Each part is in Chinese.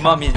冒名！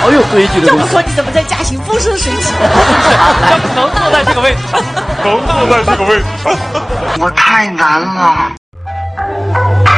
好 有规矩的东西。说你怎么在嘉兴风生水起？能坐在这个位置，能坐在这个位置，我太难了。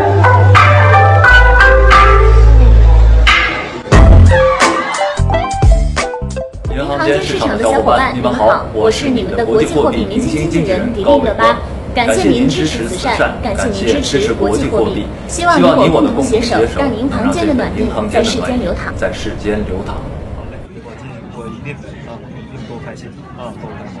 我是你们的国际货币明星经纪人迪丽热巴，感谢您支持慈善，感谢您支持国际货币，希望与我们携手，让您房间的暖意在世间流淌。在世间流淌。好嘞，我我一定啊，一定多开心啊，多开心！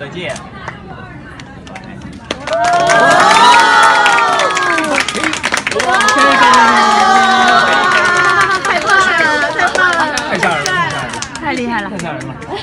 再见。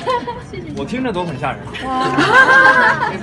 我听着都很吓人。谢谢。哈哈哈哈哈。谢谢。哈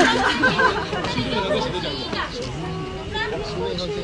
哈哈哈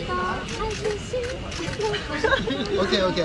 哈。OK OK。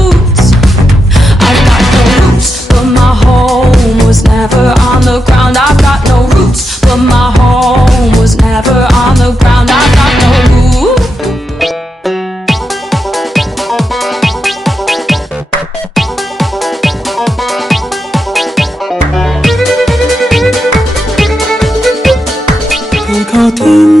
放一人，怕握生的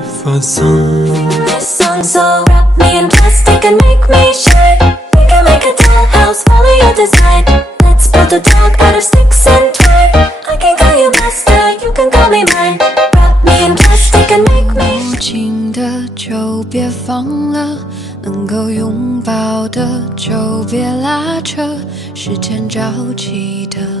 就别放了，能够拥抱的就别拉扯，时间着急的。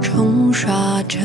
冲刷着，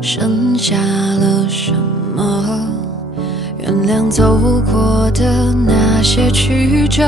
剩下了什么？原谅走过的那些曲折，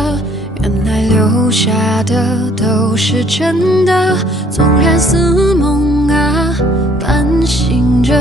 原来留下的都是真的。纵然似梦啊，半醒着，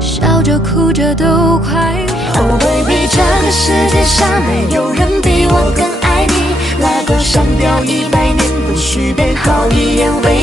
笑着哭着都快乐。Oh baby，这个世界上没有人比我更爱你，拉过山掉一百年，不许变好一言为。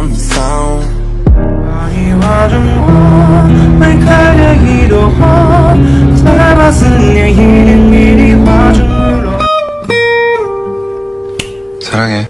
from the sound 아니와 정원을 가리기도 한 살아봤은 내이 미리 봐주러 사랑해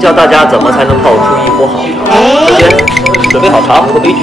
教大家怎么才能泡出一壶好茶。首先，准备好茶壶和杯具，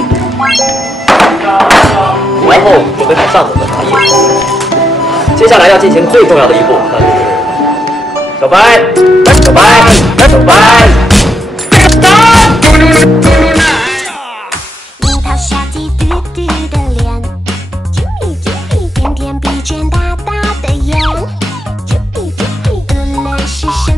然后准备好上等的茶叶。接下来要进行最重要的一步，那就是小白，小白，小白。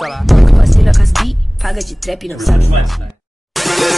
Tá lá. Vacina com as bi, paga de trap e não sabe. Let's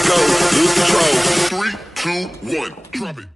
go, lose control. 3, 2, 1, drop it.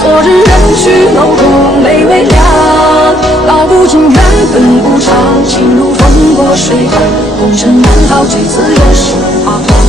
昨日人去楼空，泪微凉。道不尽缘分无常，情如风过水寒，红尘难逃几次人消花落。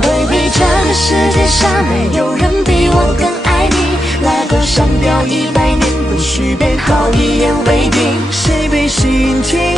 baby，这个世界上没有人比我更爱你，拉钩上吊，一百年不许变，好一言为定，谁比谁甜？